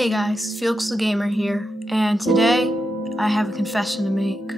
Hey guys, Felix the Gamer here, and today I have a confession to make.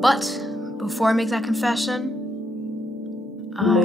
But before I make that confession, I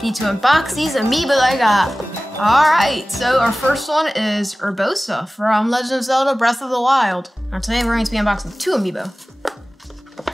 need to unbox these amiibo I got. Alright, so our first one is Urbosa from Legend of Zelda Breath of the Wild. Now today we're going to be unboxing two amiibo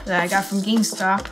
that I got from GameStop.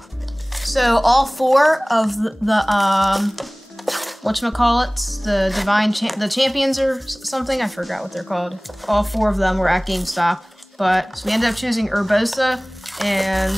So all four of the, the um, whatchamacallits, the divine cha- the champions or something. I forgot what they're called. All four of them were at GameStop, but so we ended up choosing Urbosa and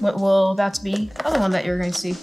what will that be? The other one that you're going to see.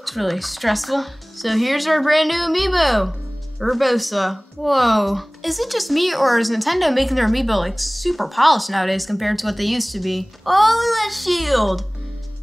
It's really stressful. So here's our brand new amiibo, Urbosa. Whoa. Is it just me or is Nintendo making their amiibo like super polished nowadays compared to what they used to be? Oh, look at that shield.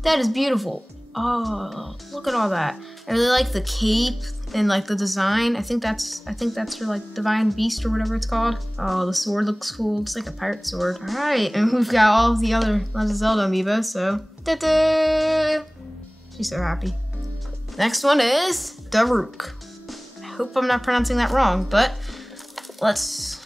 That is beautiful. Oh, look at all that. I really like the cape and like the design. I think that's I think that's for like Divine Beast or whatever it's called. Oh, the sword looks cool. It's like a pirate sword. All right, and we've got all of the other Legend of Zelda amiibo. So, da-da! she's so happy. Next one is Daruk. I hope I'm not pronouncing that wrong, but let's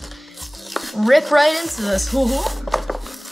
rip right into this. all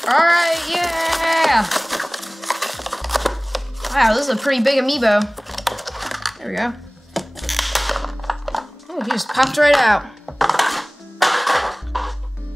right, yeah. Wow, this is a pretty big amiibo. There we go. Oh, he just popped right out.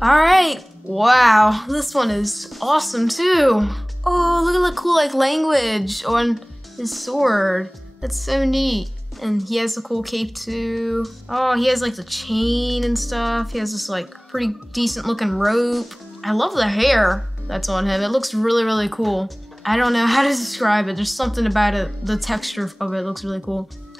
All right. Wow, this one is awesome too. Oh, look at the cool like language on his sword. That's so neat. And he has a cool cape too. Oh, he has like the chain and stuff. He has this like pretty decent looking rope. I love the hair that's on him. It looks really, really cool. I don't know how to describe it. There's something about it. The texture of it looks really cool.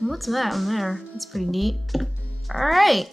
What's that on there? That's pretty neat. All right.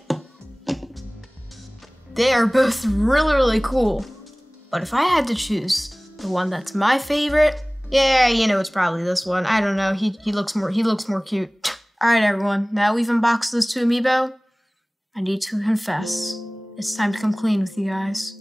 They are both really, really cool. But if I had to choose the one that's my favorite, yeah, you know, it's probably this one. I don't know. He, he looks more, he looks more cute. All right, everyone. Now we've unboxed those two amiibo. I need to confess. It's time to come clean with you guys.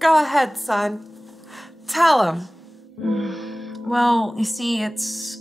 Go ahead, son. Tell him. Well, you see, it's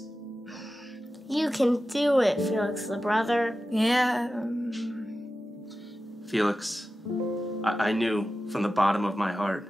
You can do it, Felix the brother. yeah. Felix, I, I knew from the bottom of my heart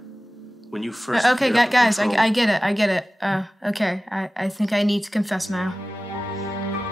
when you first. Uh, Okay, picked gu- up the guys, I, I get it. I get it. Uh, okay, I, I think I need to confess now.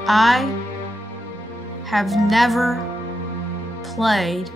I have never played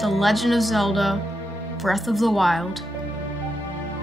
The Legend of Zelda Breath of the Wild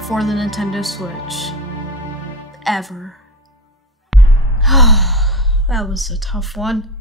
for the Nintendo Switch. Ever. that was a tough one.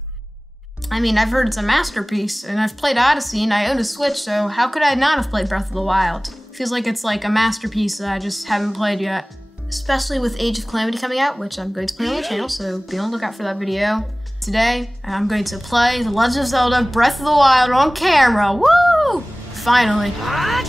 I mean, I've heard it's a masterpiece, and I've played Odyssey, and I own a Switch, so how could I not have played Breath of the Wild? Feels like it's like a masterpiece that I just haven't played yet. Especially with Age of Calamity coming out, which I'm going to play on the channel, so be on the lookout for that video. Today, I'm going to play The Legend of Zelda Breath of the Wild on camera. Woo! Finally.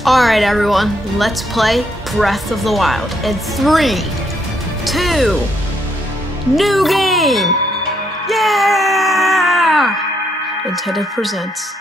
Alright, everyone, let's play Breath of the Wild. In three, two, new game! Yeah! Nintendo presents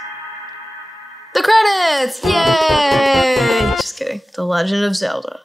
the credits! Yay! Just kidding. The Legend of Zelda.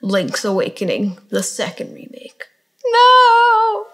Link's Awakening, the second remake. No!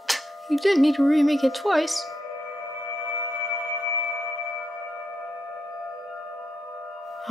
You didn't need to remake it twice.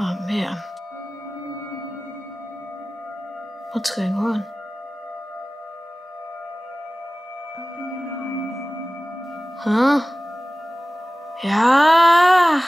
Oh man. What's going on? Huh? Yeah.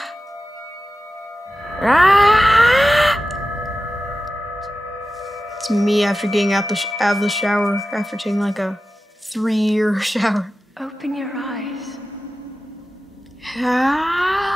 Ah! It's me after getting out the sh- out of the shower after taking like a three-year shower. Open your eyes. Ah!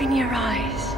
Open your eyes.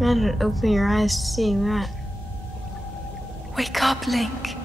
Imagine opening your eyes to seeing that. Wake up, Link.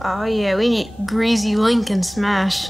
Oh yeah, we need greasy Link and Smash.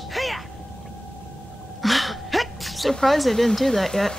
Surprised I didn't do that yet.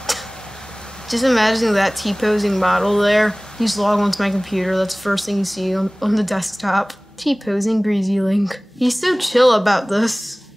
Just imagining that T-posing model there. You just log onto my computer, that's the first thing you see on, on the desktop. T-posing Greasy Link. He's so chill about this.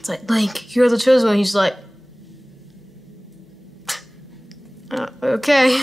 It's like, Link, you're the chosen one. He's like, uh, okay.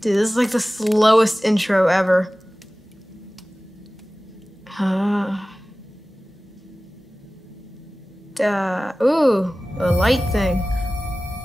Dude, this is like the slowest intro ever. Uh, uh, ooh, a light thing.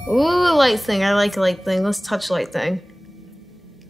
Ooh, a light thing. I like a light thing. Let's touch light thing.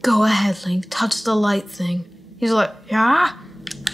Go ahead, Link. Touch the light thing. He's like, yeah?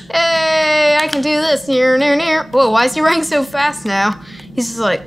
Hey, I can do this. Near, near, near. Whoa, why is he running so fast now? He's just like,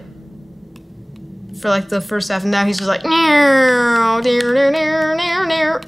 for like the first half, and now he's just like, near, near, near, near, near, near.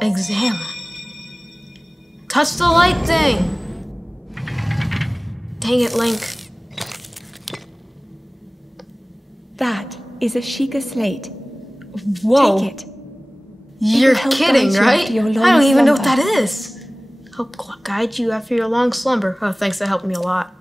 Examine. Touch the light thing. Dang it, Link. That is a Sheikah slate. Whoa. Take it. You're help kidding, you right? long I don't even know what that is. Help gu- guide you after your long slumber. Oh, thanks. That helped me a lot.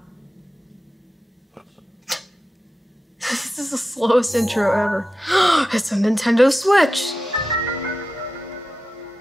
This is the slowest intro ever. it's a Nintendo Switch.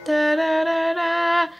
Da, da, da, da.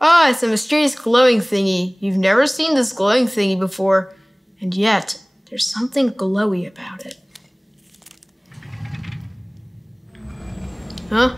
Oh, it's a mysterious glowing thingy. You've never seen this glowing thingy before, and yet there's something glowy about it. Huh?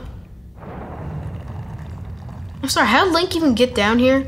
I'm sorry, how did Link even get down here?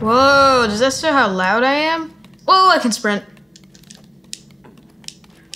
Whoa, does that show how loud I am? Whoa, I can sprint.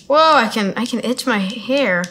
Whoa, I can I can itch my hair.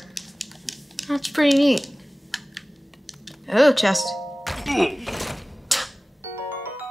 That's pretty neat. Oh, chest.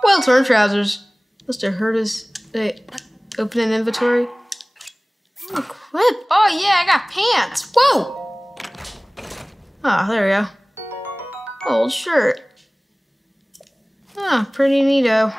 Well torn trousers. Must have hurt us. hey, open an inventory. Oh. Oh yeah, I got pants. Whoa! Oh, there we go. Old shirt. Ah, pretty neato.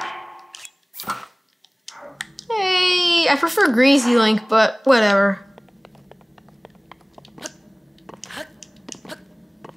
Hey, I prefer Greasy Link, but whatever.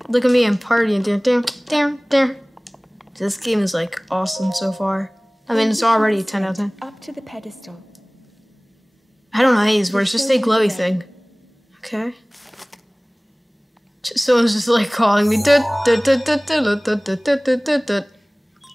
Look at me, I'm partying. Damn, damn, damn, damn. This game is like awesome so far. I mean, it's already 10 out of 10. Up to the pedestal. I don't know how these words, just a glowy thing. Okay. Someone's just like calling me.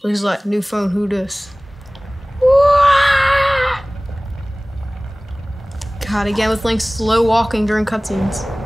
Looks like new phone, who this? God, again with Link slow walking during cutscenes.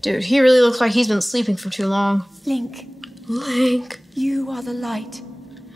Dude, he really looks like he's been sleeping for too long. Link, Link, you are the light,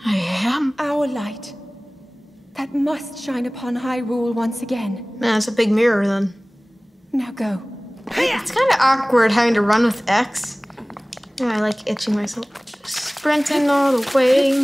I am. our light. That must shine upon Hyrule once again. Man, it's a big mirror then. Now go. It's kind of awkward having to run with X. Yeah, I like itching myself. Sprinting all the way.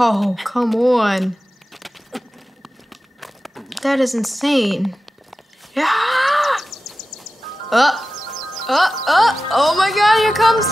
Oh, come on. That is insane. Yeah! Uh, uh, uh, oh my god, here comes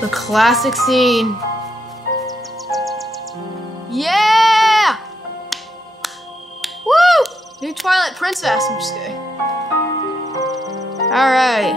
the classic scene. Yeah! Woo! New Twilight Princess. I'm just kidding. Alright.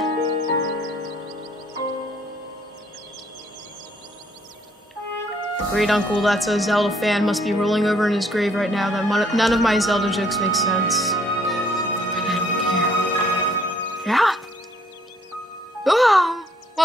Great uncle that's a Zelda fan must be rolling over in his grave right now that none of my Zelda jokes make sense.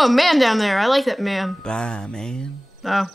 Oh! Man down there. I like that man. Bye, man. Oh.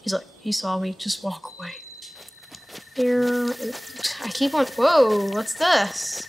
He's like, he saw me. Just walk away. Here. I keep on. Whoa, what's this?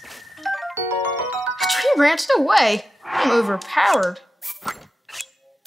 A tree branched away. I'm overpowered.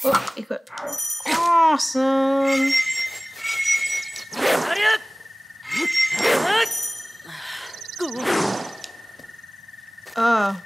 Oh, equip. Awesome. Oh.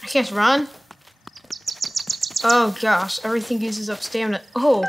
I can't run? Oh gosh, everything uses up stamina. Oh.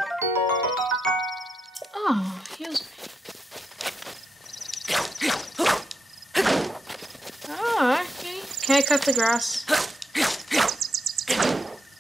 Oh, heals me. Oh, okay. Can I cut the grass?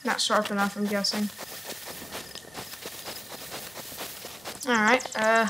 Not sharp enough, I'm guessing. Alright, uh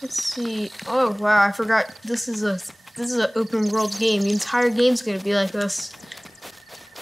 let's see. Oh wow, I forgot this is a this is an open world game. The entire game's gonna be like this.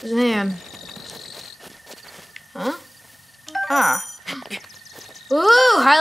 Man.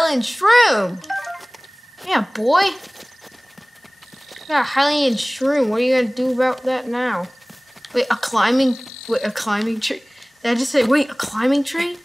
Highland Shroom! Yeah, boy. Yeah, Highland Shroom. What are you gonna do about that now? Wait, a climbing wait, a climbing tree? Did I just say wait, a climbing tree?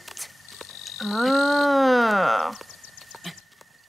Oh.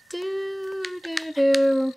Do do do.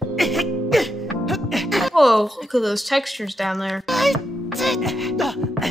Whoa, look at those textures down there.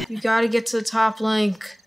You gotta get to the top link.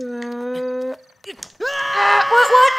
Uh, what, what?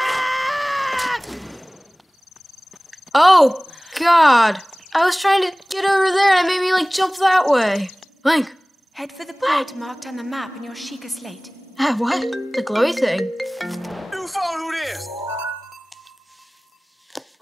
Oh, God. I was trying to get over there and it made me like jump that way. Link. Head for the point marked on the map in your Sheikah slate. Ah, what? The glowy thing. New phone, who this?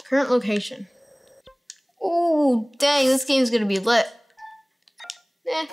Current location. Ooh, dang, this game's gonna be lit. Eh.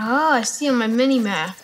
Oh, I see on my mini map.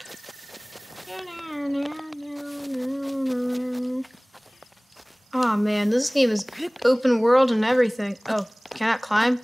Oh man, this game is open world and everything. Oh, can I climb?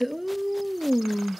Ooh.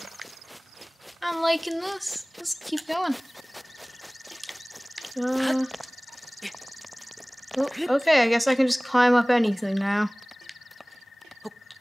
I'm liking this. Let's keep going. Uh, oh, okay, I guess I can just climb up anything now.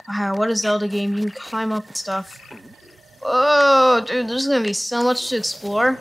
Wow, what a Zelda game. You can climb up stuff. Oh, dude, there's gonna be so much to explore.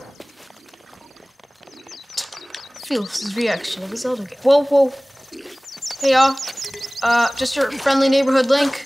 Felix's reaction of a Zelda game. Whoa, whoa. Hey, y'all. Uh, just your friendly neighborhood Link.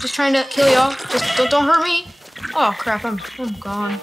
Just trying to kill y'all. Just don't, don't hurt me. Oh, crap, I'm, I'm gone.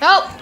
Help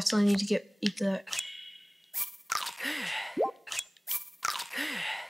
Okay, I need to get eat that.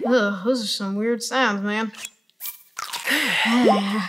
Ugh, those are some weird sounds, man. yeah.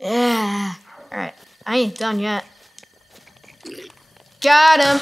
Alright, I ain't done yet. Got him!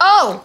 Oh!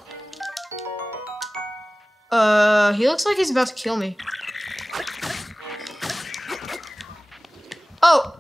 Uh, he looks like he's about to kill me. Oh!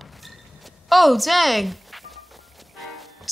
Oh, dang!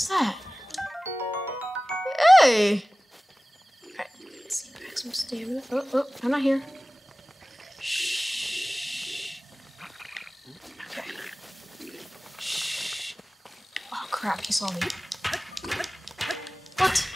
What's that? Hey! Alright, let's see, back some stamina. Oh, oh, I'm not here. Shh. Okay. Shh. Oh crap, he saw me. What?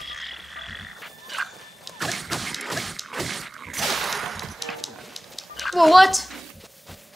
Well, what?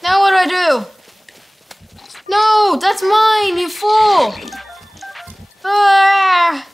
Now what do I do? No, that's mine, you fool! Ah!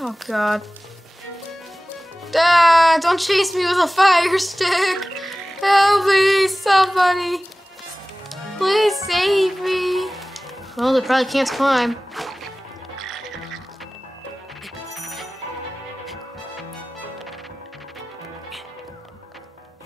Oh god. Ah, don't chase me with a fire stick! Help me, somebody! Please save me! Well, they probably can't climb.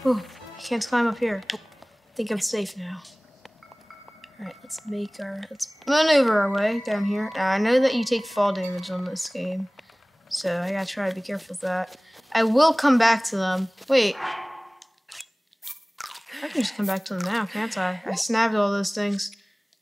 Ooh, I can't climb up here. I think I'm safe now. Alright, let's make our let's maneuver our way down here. Now, I know that you take fall damage on this game. So I gotta try to be careful with that. I will come back to them. Wait. I can just come back to them now, can't I? I snapped all those things.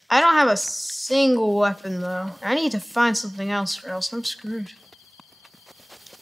I don't have a single weapon though. I need to find something else or else I'm screwed.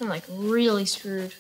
I'm like really screwed.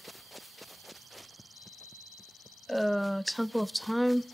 Uh, Temple of Time.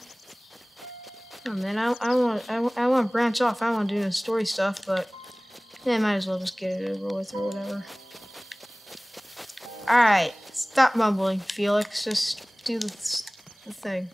Oh man, I, I want I, I want to branch off. I want to do the story stuff, but yeah, I might as well just get it over with or whatever. All right, stop mumbling, Felix. Just do the, the thing.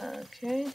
Okay.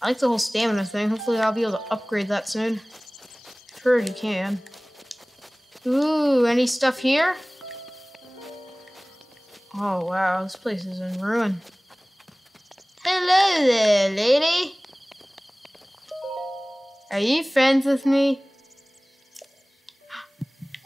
I like the whole stamina thing. Hopefully, I'll be able to upgrade that soon. I've heard you can. Ooh, any stuff here? Oh wow, this place is in ruin. Hello there, lady. Are you friends with me?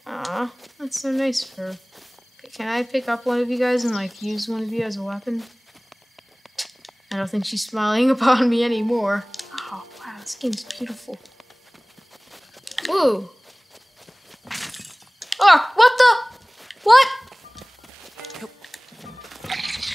Aw, that's so nice her. Can I pick up one of you guys and like use one of you as a weapon? I don't think she's smiling upon me anymore. Oh wow, this game's beautiful. Ooh. Oh, what the? What?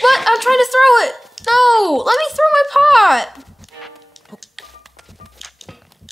What? I'm trying to throw it. No, let me throw my pot.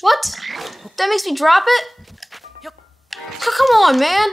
What? That makes me drop it? Come on, man.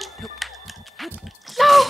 No.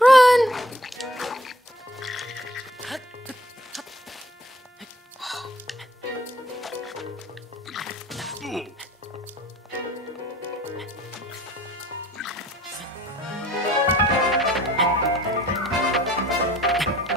Run.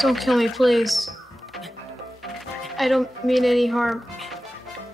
Don't kill me, please. I don't mean any harm.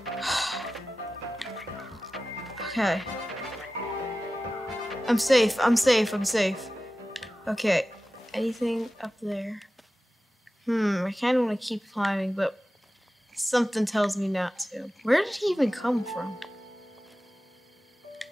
okay. I'm safe. I'm safe. I'm safe. Okay. Anything up there? Hmm. I kind of want to keep climbing, but something tells me not to. Where did he even come from?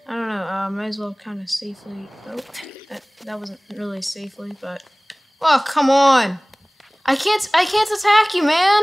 I don't know. Uh, might as well kind of safely. Oh, that, that wasn't really safely, but. Oh, come on! I can't. I can't attack you, man.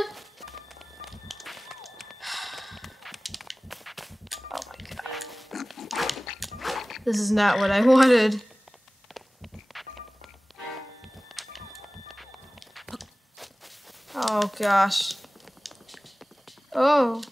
Oh my god. This is not what I wanted. Oh gosh. Oh.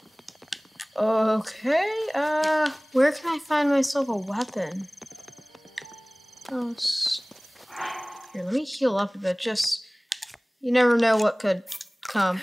Okay. Uh, where can I find myself a weapon? Oh. Here, let me heal up a bit. Just you never know what could come.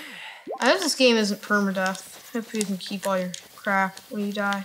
I hope this game isn't permadeath. I Hope you can keep all your crap when you die.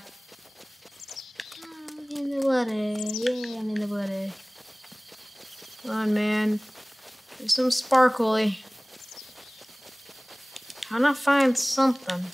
I'm in the water. Yeah, I'm in the water. Come on, man. Do some sparkly. How not find something?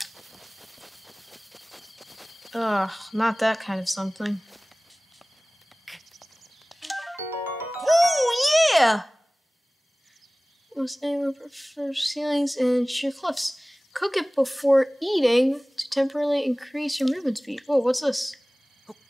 Ugh, not that kind of something. Ooh, yeah! Most anyone prefers ceilings and sheer cliffs. Cook it before eating to temporarily increase your movement speed. Whoa, what's this?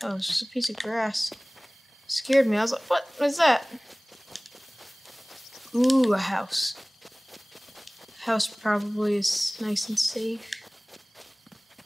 Oh, it's just a piece of grass. Scared me. I was like, what? Is that? Ooh, a house. House probably is nice and safe.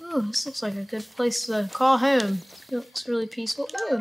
Ooh, this looks like a good place to call home. It looks really peaceful. Ooh.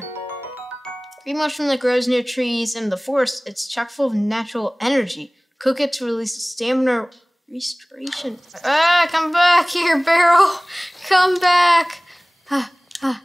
Green mushroom that grows near trees in the forest. It's chock full of natural energy. Cook it to release stamina restoration. Ah, come back here, Barrel. Come back. Ah, ah.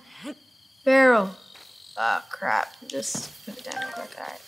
Barrel. Oh, crap. Just put it down real quick. All right.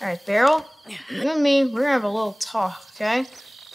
All right, Barrel. You and me, we're gonna have a little talk, okay?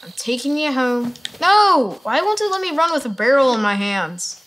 I'm taking you home. No! Why won't it let me run with a barrel in my hands?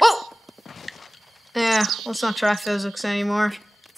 Whoa! Yeah, let's not try physics anymore.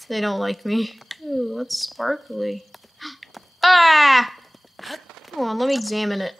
They don't like me. Ooh, what's sparkly? Ah! Come on, let me examine it.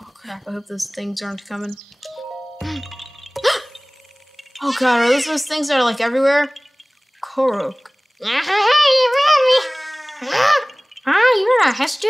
Oh crap, I hope those things aren't coming. oh god, are those those things that are like everywhere? Korok. Huh? You're not Hestu?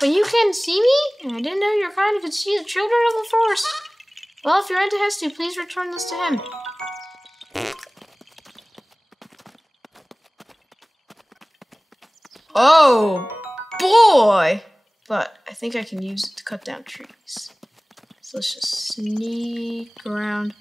But you can see me? I didn't know your kind could see the children of the forest. Well, if you're into Hestu, please return this to him. Oh, boy! But I think I can use it to cut down trees. So let's just sneak around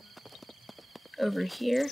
over here.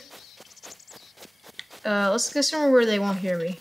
Uh, let's go somewhere where they won't hear me.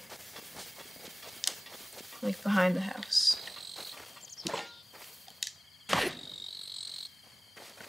Like behind the house.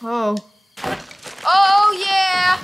Oh. Oh, yeah!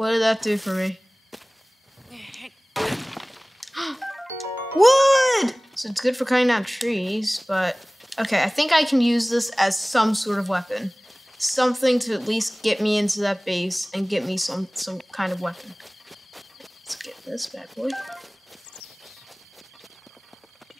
What did that do for me? Wood! So it's good for cutting down trees, but okay, I think I can use this as some sort of weapon. Something to at least get me into that base and get me some some kind of weapon. Let's get this bad boy.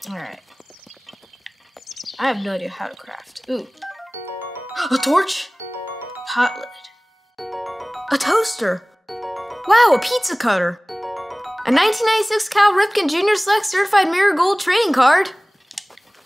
Alright. I have no idea how to craft. Ooh. A torch? Pot lid. A toaster. Wow, a pizza cutter. A 1996 Cal Ripken Junior Select Certified Mirror Gold trading card.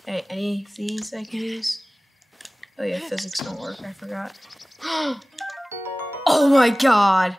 Hey, any of these I can use? Oh yeah, physics don't work, I forgot. oh my god!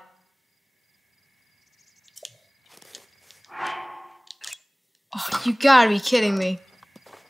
Oh, you gotta be kidding me.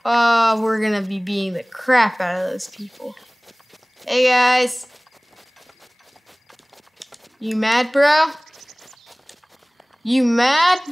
Oh, we're gonna be beating the crap out of those people. Hey guys! You mad, bro? You mad?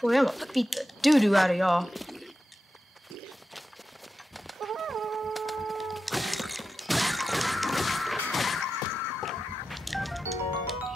Boy, I'm gonna beat the doo doo out of y'all.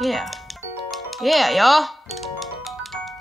Yeah. Yeah, y'all.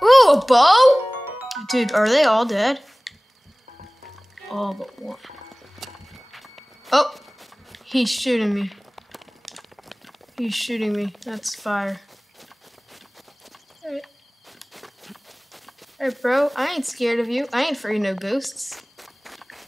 Ooh, a bow? Dude, are they all dead? all but one. Oh, he's shooting me. He's shooting me. That's fire. Alright, bro. I ain't scared of you. I ain't afraid of no ghosts.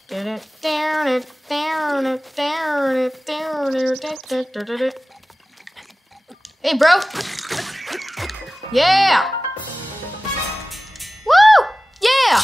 Down it, down it, down it, down it, down it. Hey, bro. Yeah. Woo! Yeah.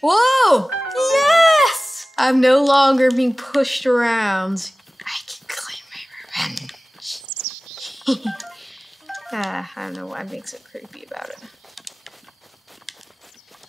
Whoa! Yes! I'm no longer being pushed around. I can claim my revenge. ah, I don't know why I'm being so creepy about it.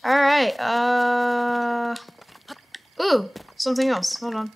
Alright, uh... Ooh, something else. Hold on.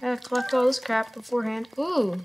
I gotta collect all this crap beforehand. Ooh.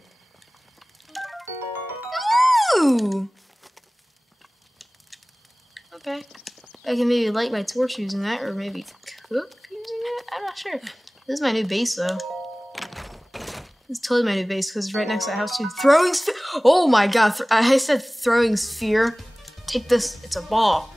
Ooh! Okay. I can maybe light my torch using that, or maybe cook using it? I'm not sure. This is my new base, though. This is totally my new base, because it's right next to the house, too. Throwing sphere! Oh my god, I said throwing sphere. Take this, it's a ball.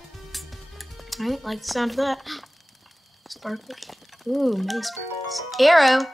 I like the sound of that. Sparkle. Ooh, many sparkles. Arrow!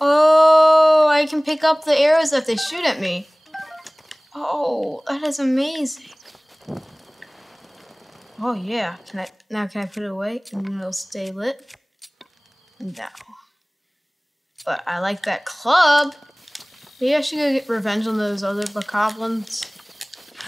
Oh, I can pick up the arrows that they shoot at me. Oh, that is amazing. Oh yeah, can I now can I put it away and it'll stay lit? No. But I like that club. Maybe I should go get revenge on those other bokoblins.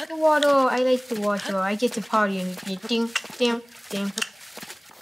The water, I like the water. I get to party and ding, ding, ding.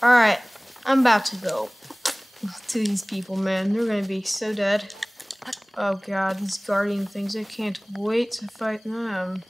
Alright, I'm about to go to these people, man. They're gonna be so dead. Oh god, these guardian things, I can't wait to fight them.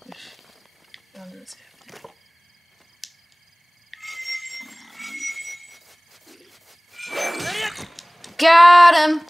Got him!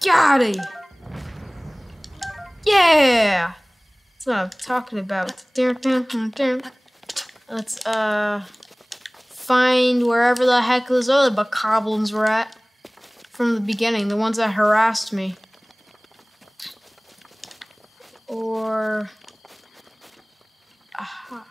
Got him! Yeah! That's what I'm talking about. Let's, uh, find wherever the heck those other bokoblins were at from the beginning, the ones that harassed me. Or... Aha.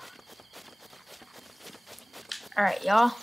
Alright, y'all.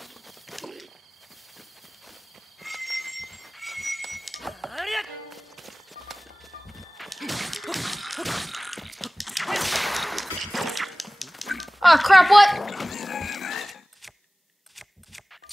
Oh crap, what?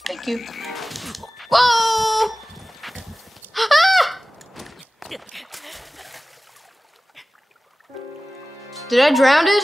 Thank you. Whoa! Ah! Did I drown it?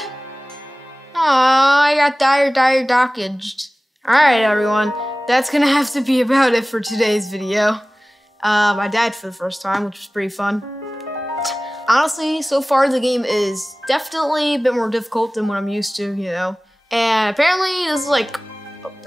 Aw, I got dire, dire dockaged. Alright, everyone. That's gonna have to be about it for today's video. Um, I died for the first time, which was pretty fun. Honestly, so far the game is definitely a bit more difficult than what I'm used to, you know. And apparently this is like,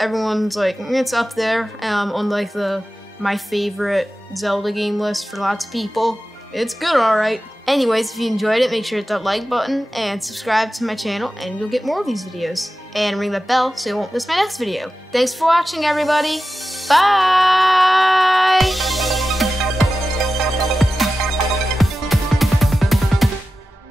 everyone's like, it's up there um, on like the my favorite Zelda game list for lots of people. It's good, alright. Anyways, if you enjoyed it, make sure to hit that like button and subscribe to my channel and you'll get more of these videos. And ring that bell so you won't miss my next video. Thanks for watching, everybody. Bye!